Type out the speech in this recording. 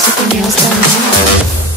music and nails done.